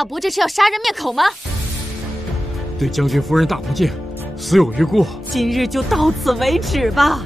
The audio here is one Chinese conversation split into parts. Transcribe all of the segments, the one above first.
大伯这是要杀人灭口吗？对将军夫人大不敬，死有余辜。今日就到此为止吧。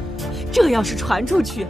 这要是传出去，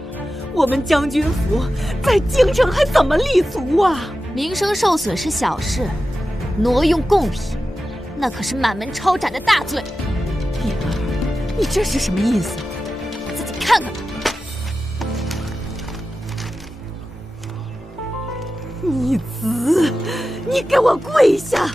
我们将军府在京城还怎么立足啊？名声受损是小事，挪用贡品，那可是满门抄斩的大罪。燕儿，你这是什么意思？自己看看吧。逆子，你给我跪下！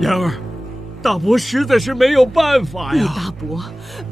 燕儿，大伯实在是没有办法呀。你大伯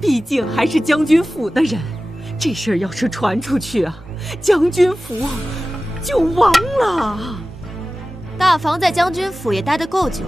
毕竟还是将军府的人，这事儿要是传出去啊，将军府就亡了。大房在将军府也待得够久，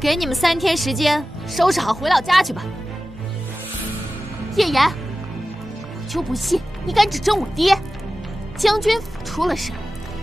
给你们三天时间收拾好回老家去吧。叶言，我就不信你敢指证我爹！将军府出了事，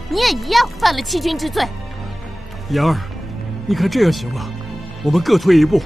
你也一样犯了欺君之罪。言儿，你看这样行吗？我们各退一步，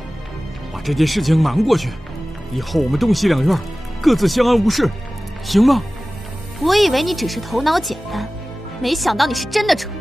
把这件事情瞒过去，以后我们东西两院各自相安无事，行吗？我以为你只是头脑简单，没想到你是真的蠢。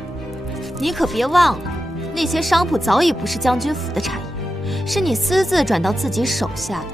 你可别忘了，那些商铺早已不是将军府的产业，是你私自转到自己手下的。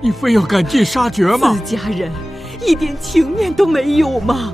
你非要赶尽杀绝吗？自家人。一点情面都没有吗？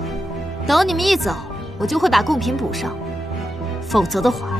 等你们一走，我就会把贡品补上。否则的话，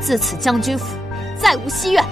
自此将军府再无西院。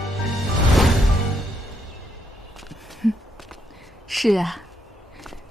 是啊，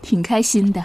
挺开心的。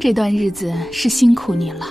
这段日子是辛苦你了。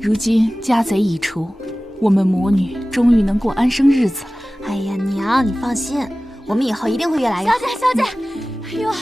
如今家贼已除，我们母女终于能过安生日子了。哎呀，娘，你放心，我们以后一定会越来越……小姐，小姐，哟。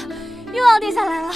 誉王殿下来了，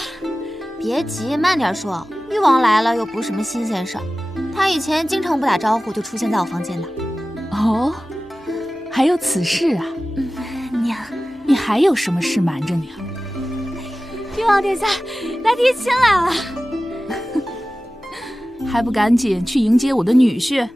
别急，慢点说。誉王来了又不是什么新鲜事儿，他以前经常不打招呼就出现在我房间的。哦，还有此事啊？娘，你还有什么事瞒着娘？誉王殿下来提亲来了，还不赶紧去迎接我的女婿？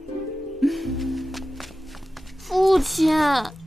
父亲，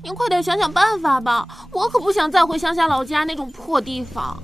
您快点想想办法吧，我可不想再回乡下老家那种破地方。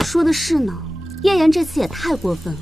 说的是呢，叶言这次也太过分了。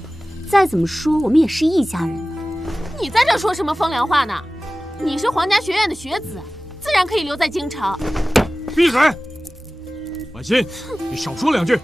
再怎么说，我们也是一家人呢。你在这说什么风凉话呢？你是皇家学院的学子，自然可以留在京城。闭嘴！婉心，你少说两句。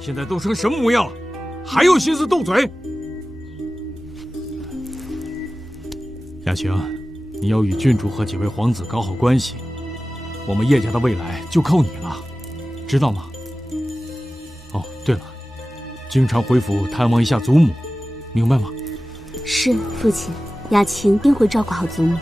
现在都成什么模样了，还有心思斗嘴？雅晴，你要与郡主和几位皇子搞好关系，我们叶家的未来就靠你了，知道吗？哦对了，经常回府探望一下祖母，明白吗？是，父亲。雅琴定会照顾好祖母。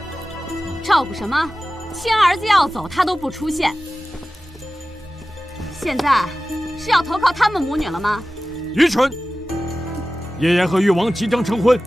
照顾什么？亲儿子要走，他都不出现。现在是要投靠他们母女了吗？愚蠢！叶言和誉王即将成婚，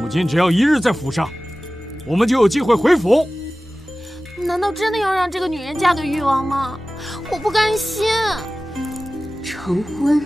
母亲只要一日在府上，我们就有机会回府。难道真的要让这个女人嫁给誉王吗？我不甘心。成婚，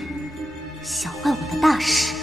想坏我的大事，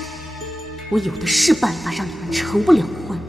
我有的是办法让你们成不了婚。